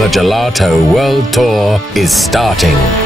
The Gelato World Tour is starting.